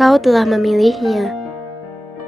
Kau telah memilihnya.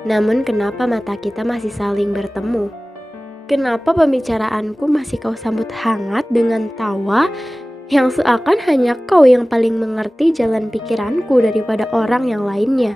Namun kenapa mata kita masih saling bertemu? Kenapa pembicaraanku masih kau sambut hangat dengan tawa yang seakan hanya kau yang paling mengerti jalan pikiranku daripada orang yang lainnya?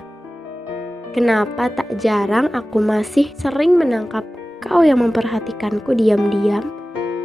Kenapa tak jarang aku masih sering menangkap kau yang memperhatikanku diam-diam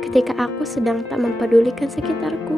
ketika aku sedang tak mempedulikan sekitarku?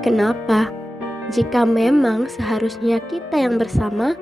Kenapa? Jika memang seharusnya kita yang bersama,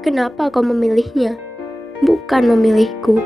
kenapa kau memilihnya, bukan memilihku?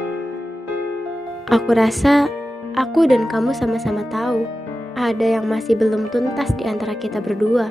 Aku rasa aku dan kamu sama-sama tahu ada yang masih belum tuntas di antara kita berdua.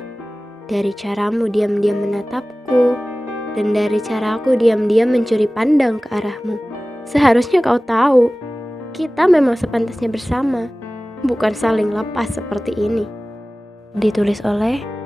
Dari caramu diam-diam menatapku, dan dari caraku diam-diam mencuri pandang ke arahmu. Seharusnya kau tahu, kita memang sepantasnya bersama, bukan saling lepas seperti ini. Ditulis oleh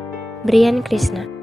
Brian Krishna.